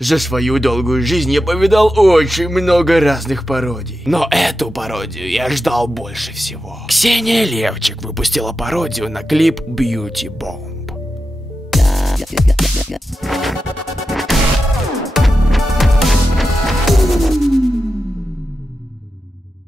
За свою долгую жизнь я повидал очень много разных пародий. Но эту пародию я ждал больше всего. Ксения Левчик выпустила пародию на клип Beauty Bomb.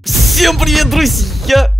Всем привет, друзья!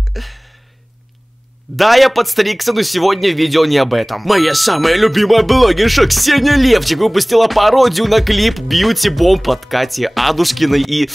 Да, я подстригся, но сегодня видео не об этом. Моя самая любимая блогерша Ксения Левчик выпустила пародию на клип Beauty Bomb от Кати Адушкиной и...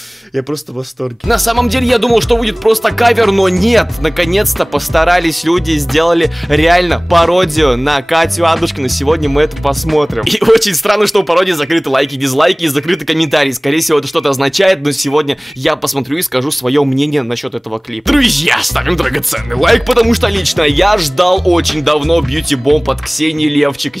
Я просто в восторге. На самом деле я думал, что будет просто кавер, но нет. Наконец-то постарались люди, сделали реально пародию на Катю Адушкину. Сегодня мы это посмотрим. И очень странно, что у пародии закрыты лайки, дизлайки и закрыты комментарии. Скорее всего, это что-то означает, но сегодня я посмотрю и скажу свое мнение насчет этого клипа. Друзья, ставим драгоценный лайк, потому что лично я ждал очень давно бьюти бомб от Ксении Левчик, и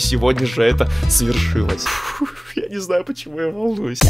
сегодня же это свершилось. Фух, я не знаю, почему я волнуюсь.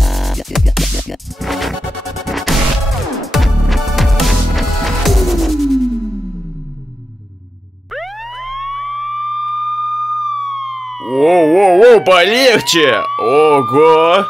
Воу-воу-воу, полегче! Ого!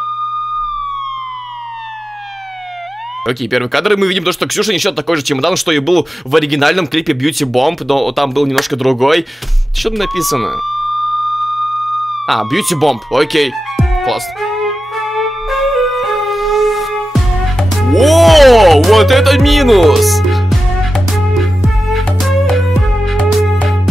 Окей, первый кадр, и мы видим то, что Ксюша несет такой же чемодан, что и был в оригинальном клипе Beauty Bomb, но там был немножко другой. Что там написано? А, Beauty Bomb, окей. Класс. О, вот это минус!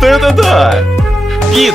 Вот это да! Пит!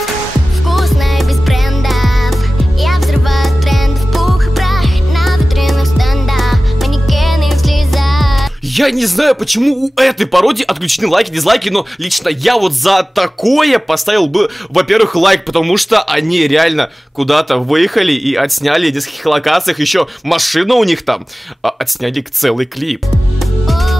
Вкусная без брендов Я взрываю тренд в пух и прах На витринах стендах Манекены в слезах Я не знаю, почему у этой пародии отключены лайки, дизлайки, но лично я вот за такое поставил бы, во-первых, лайк, потому что они реально куда-то выехали и отсняли в нескольких локациях, еще машина у них там, а, отсняли целый клип.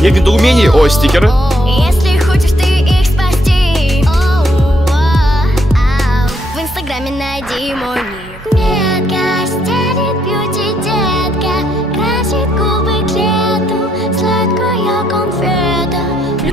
Я в недоумении, о, стикеры. Если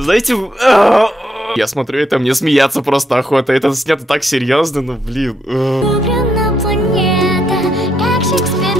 Знаете, я смотрю это, мне смеяться просто охота, это снято так серьезно, ну блин.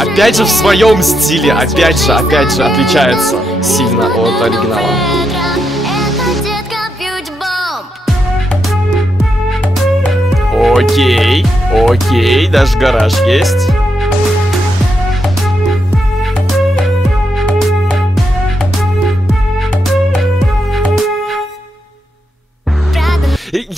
Опять же в своем стиле, опять же, опять же, отличается сильно от оригинала. Окей, окей, даже гараж есть.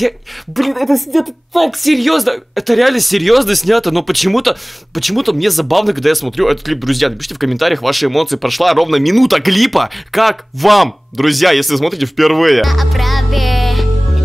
Я, блин, это снято так серьезно. Это реально серьезно снято, но почему-то, почему-то мне забавно, когда я смотрю этот клип, друзья. Напишите в комментариях ваши эмоции. Прошла ровно минута клипа. Как вам, друзья, если смотрите впервые? о праве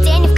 Тени в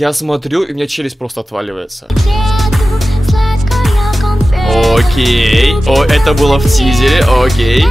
Я смотрю, и у меня челюсть просто отваливается. Окей. О, это было в тизере, окей.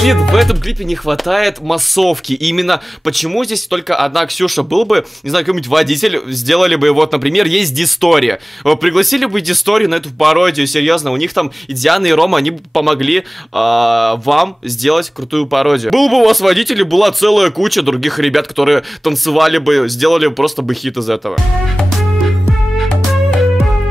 Блин, в этом клипе не хватает массовки. Именно почему здесь только одна Ксюша был бы, не знаю, какой-нибудь водитель, сделали бы, вот, например, есть Дистори. Э, Пригласили бы Дистори на эту пародию, серьезно. У них там и Диана, и Рома, они помогли а, вам сделать крутую пародию. Был бы у вас водитель, и была целая куча других ребят, которые танцевали бы, сделали просто бы хит из этого.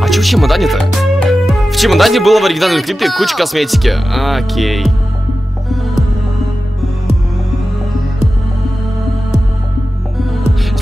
А что в чемодане-то? Чемодане было в оригинальном клипе куча косметики. Окей.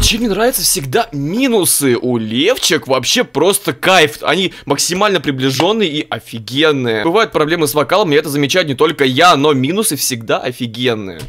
Чем мне нравятся всегда минусы у левчик, вообще просто кайф. Они максимально приближенные и офигенные. Бывают проблемы с вокалом, и это замечаю не только я, но минусы всегда офигенные.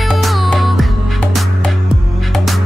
Лук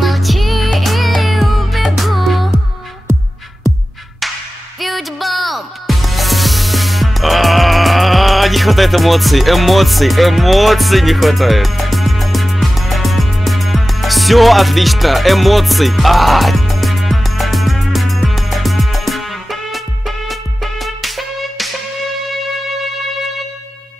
Молчи или убегу future bomb. А, Не хватает эмоций, эмоций, эмоций не хватает. Все отлично, эмоций. А,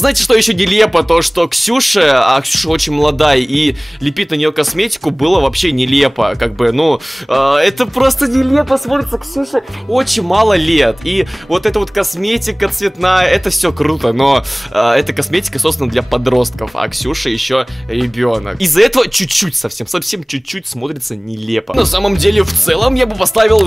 Знаете, что еще нелепо? То, что Ксюша, а Ксюша очень молодая, и лепит на нее косметику было вообще нелепо. Как бы, ну, э, это просто нелепо смотрится. Ксюша очень мало лет. И вот эта вот косметика цветная, это все круто, но э, эта косметика создана для подростков, а Ксюша еще ребенок. Из-за этого чуть-чуть, совсем, совсем чуть-чуть смотрится нелепо. На самом деле, в целом, я бы поставил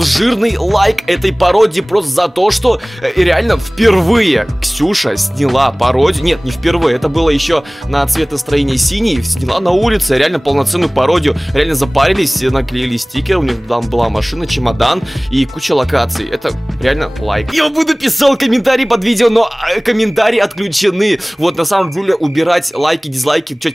жирный лайк этой пародии просто за то, что э, реально впервые Ксюша сняла пародию. Нет, не впервые, это было еще на цветостроении синий. Сняла на улице реально полноценную пародию. Реально запарились, наклеили стикер, у них там была машина, чемодан и куча локаций. Это реально лайк. Я буду писал комментарии под видео, но э, комментарии отключены. Вот на самом деле убирать лайки, дизлайки, включать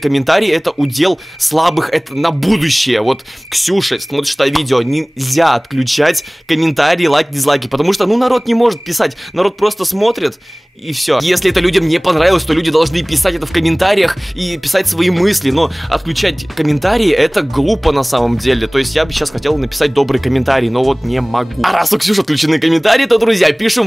комментарии, это удел слабых, это на будущее. Вот Ксюша смотришь это видео, нельзя отключать комментарии, лайки, дизлайки, потому что, ну, народ не может писать, народ просто смотрит и все. Если это людям не понравилось, то люди должны писать это в комментариях и писать свои мысли, но отключать комментарии это глупо на самом деле. То есть я бы сейчас хотел написать добрый комментарий, но вот не могу. А раз у Ксюши отключены комментарии, то, друзья, пишем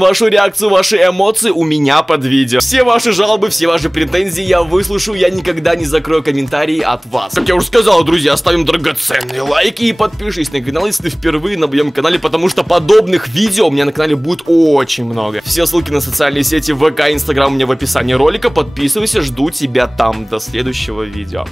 вашу реакцию, ваши эмоции у меня под видео. Все ваши жалобы, все ваши претензии я выслушаю, я никогда не закрою комментарии от вас. Как я уже сказал, друзья, ставим драгоценные лайки и подпишись на канал, если ты впервые на моем канале, потому что подобных видео у меня на канале будет очень много. Все ссылки на социальные сети ВК, Инстаграм у меня в описании ролика. Подписывайся, жду тебя там. До следующего видео.